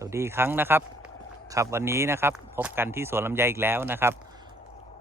สวัสดีครั้งนะครับ ครับวันนี้นะครับพบกันที่สวนลำไยอีกแล้วนะครับ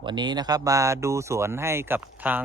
วันนี้นะครับมาดูสวนให้กับทาง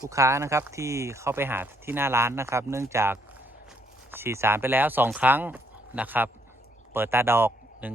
ลูกค้านะครับที่เข้าไปหาที่หน้าร้านนะครับ เนื่องจากฉีดสารไปแล้วสองครั้งนะครับ เปิดตาดอกหนึ่ง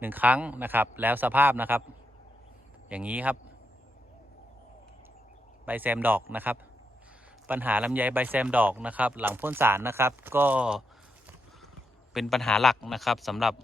หนึ่งครั้งนะครับ แล้วสภาพนะครับ อย่างนี้ครับ ใบแซมดอกนะครับ ปัญหาลำไยใบแซมดอกนะครับ หลังพ่นสารนะครับก็ เป็นปัญหาหลักนะครับสำหรับ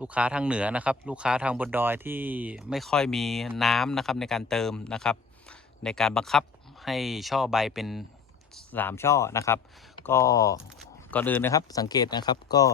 ลูกค้าทางเหนือนะครับ ลูกค้าทางบนดอยที่ไม่ค่อยมีน้ำนะครับในการเติมนะครับ ในการบังคับให้ช่อใบเป็นสามช่อนะครับ ก็ก่อนอื่นนะครับสังเกตนะครับก็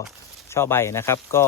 ช่อใบนะครับก็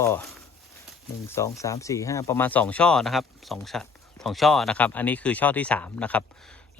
หนึ่งสองสามสี่ห้าประมาณสองช่อนะครับสองชัดสองช่อนะครับ อันนี้คือช่อที่สามนะครับ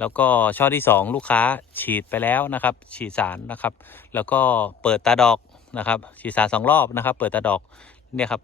แล้วก็ช่อที่สองลูกค้าฉีดไปแล้วนะครับ ฉีดสารนะครับ แล้วก็เปิดตาดอก นะครับฉีดสารสองรอบนะครับ เปิดตาดอกเนี่ยครับ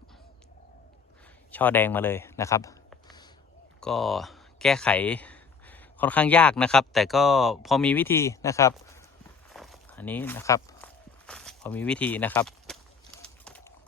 ช่อแดงมาเลยนะครับ ก็แก้ไขค่อนข้างยากนะครับ แต่ก็พอมีวิธีนะครับ อันนี้นะครับ พอมีวิธีนะครับ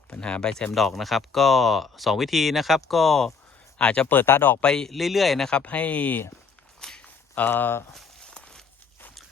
ปัญหาใบแซมดอกนะครับ ก็สองวิธีนะครับ ก็อาจจะเปิดตาดอกไปเรื่อย ๆ นะครับ ให้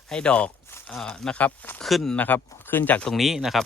ให้ดอกอนะครับขึ้นนะครับขึ้นจากตรงนี้นะครับ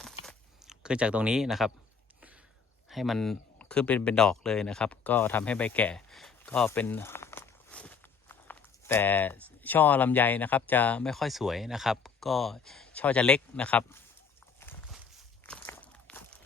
ขึ้นจากตรงนี้นะครับ ให้มันขึ้นเป็นเป็นดอกเลยนะครับ ก็ทำให้ใบแก่ก็เป็น แต่ช่อลำไยนะครับ จะไม่ค่อยสวยนะครับ ก็ช่อจะเล็กนะครับ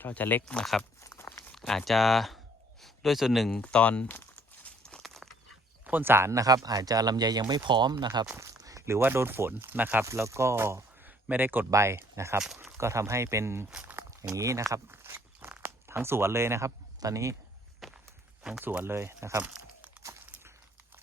ช่อจะเล็กนะครับ อาจจะด้วยส่วนหนึ่งตอนพ่นสารนะครับ อาจจะลำไยยังไม่พร้อมนะครับ หรือว่าโดนฝนนะครับ แล้วก็ไม่ได้กดใบนะครับ ก็ทำให้เป็น อย่างนี้นะครับ ทั้งสวนเลยนะครับ ตอนนี้ทั้งสวนเลยนะครับ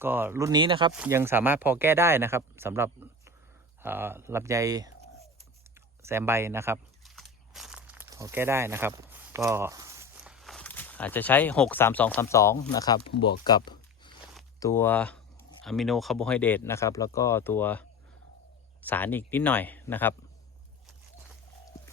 ก็รุ่นนี้นะครับยังสามารถพอแก้ได้นะครับสำหรับลำไยแซมใบนะครับพอแก้ได้นะครับ ก็อาจจะใช้หกสามสองสามสองนะครับ บวกกับตัวอะมิโนคาร์โบไฮเดรตนะครับ แล้วก็ตัวสารอีกนิดหน่อยนะครับ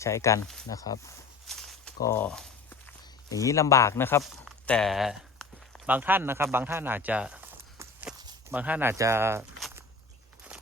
ใช้กันนะครับ ก็อย่างนี้ลำบากนะครับ แต่บางท่านนะครับ บางท่านอาจจะบางท่านอาจจะ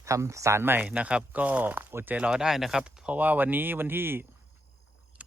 ทำสารใหม่นะครับ ก็อดใจรอได้นะครับ เพราะว่าวันนี้วันที่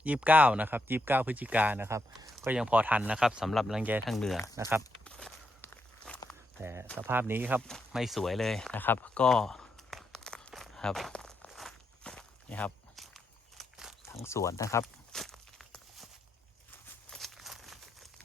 ยี่สิบเก้านะครับยี่สิบเก้าพฤศจิกายนะครับ ก็ยังพอทันนะครับสำหรับรังแยทางเหนือนะครับ แต่สภาพนี้ครับไม่สวยเลยนะครับ ก็ครับนี่ครับ ทั้งสวนนะครับ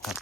ครับ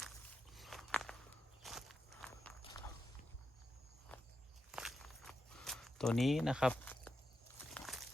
ตัวนี้นะครับ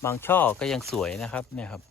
บางช่อก็ยังสวยนะครับเนี่ยครับ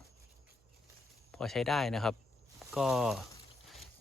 พอใช้ได้นะครับ ก็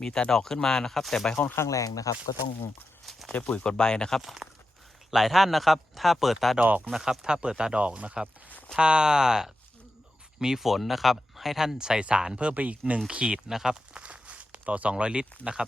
มีตาดอกขึ้นมานะครับ แต่ใบค่อนข้างแรงนะครับ ก็ต้องใช้ปุ๋ยกดใบนะครับ หลายท่านนะครับ ถ้าเปิดตาดอกนะครับ ถ้าเปิดตาดอกนะครับ ถ้า มีฝนนะครับ ให้ท่านใส่สารเพิ่มไปอีกหนึ่งขีดนะครับ ต่อ 200 ลิตรนะครับ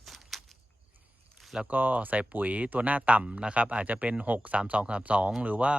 แล้วก็ใส่ปุ๋ยตัวหน้าต่ำนะครับ อาจจะเป็น 6 3 2 3 2 หรือว่า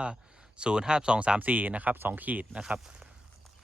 0 5 2 3 4 นะครับ 2 ขีดนะครับ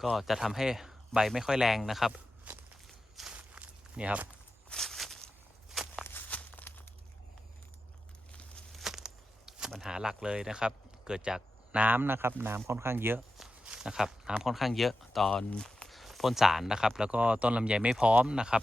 ก็จะทำให้ใบไม่ค่อยแรงนะครับ นี่ครับปัญหาหลักเลยนะครับ เกิดจากน้ำนะครับ น้ำค่อนข้างเยอะ นะครับน้ำค่อนข้างเยอะตอนพ่นสารนะครับ แล้วก็ต้นลำไยไม่พร้อมนะครับ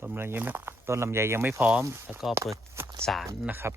ต้นลำไยไม่ต้นลำไยยังไม่พร้อม แล้วก็เปิดสารนะครับ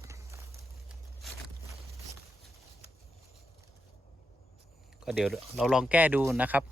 ก็เดี๋ยวเราลองแก้ดูนะครับ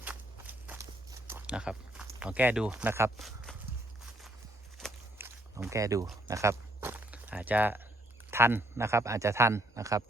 นะครับ ลองแก้ดูนะครับ ลองแก้ดูนะครับ อาจจะทันนะครับอาจจะทันนะครับ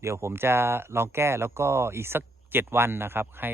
เดี๋ยวผมจะลองแก้แล้วก็อีกสัก เจ็ดวันนะครับ ให้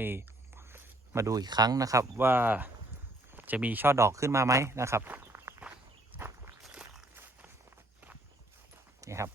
มาดูอีกครั้งนะครับว่าจะมีช่อดอกขึ้นมาไหมนะครับนี่ครับ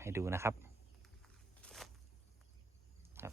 ให้ดูนะครับครับ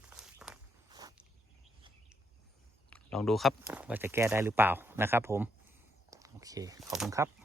ลองดูครับว่าจะแก้ได้หรือเปล่านะครับผม โอเค ขอบคุณครับ